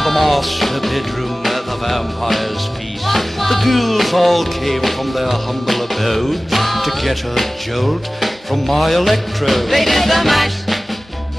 to the master bedroom where the vampires feast. The ghouls all came from their humble abodes to get a jolt from my electrode. They did the mash,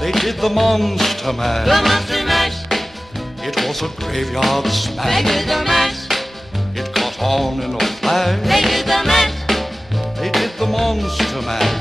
They did the monster the monster mash. It was a graveyard smash. They did the mash, It caught on in a flash. they did the mash. They did the monster mash.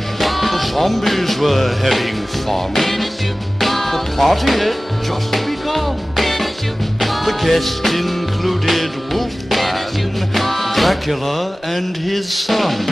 The zombies were having fun. In a shoe, The party had just begun. Guests included Wolfman, Dracula, and his son.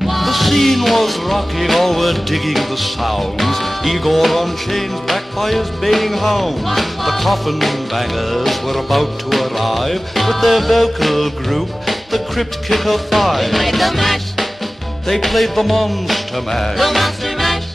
The scene was rocking, all were digging the sounds. Igor on chains, backed by his baying hounds. The coffin bangers were about to arrive with their vocal group, the Crypt Kicker Five. They played the mash, They played the Monster the Mash. monster mash.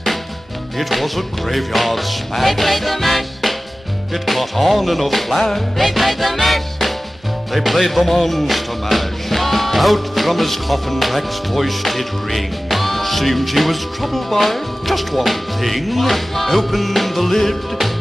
It was a graveyard smash. They played the mash, It caught on in a flash. they played the mash. They played the monster mash. Out from his coffin, Drac's voice did ring. Seemed he was troubled by just one thing. Opened the lid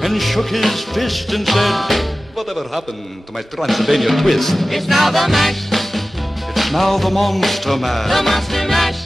and shook his fist and said, Whatever happened to my Transylvania twist? It's now the mash, It's now the monster mash. the monster mash.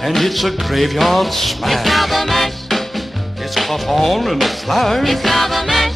And it's a graveyard smash. It's now the mash, It's caught on in a flash. it's now the mash.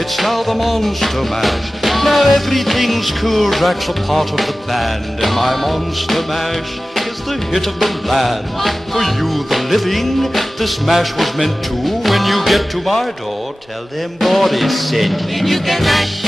It's now the monster mash. Now everything's cool. Drac's a part of the band, and my monster mash is the hit of the land. For you, the living, this mash was meant to. When you get to my door, tell them Boris sent you. Then you can mash,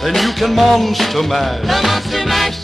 Then you can monster mash, the monster mash.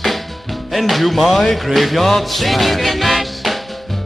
and you my graveyard Then you can mash.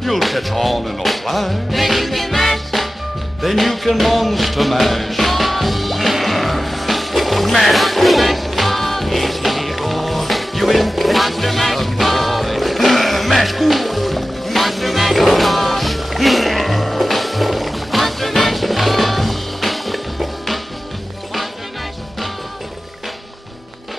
You'll catch on in a flash. then you can mash. Then you can monster mash. Oh.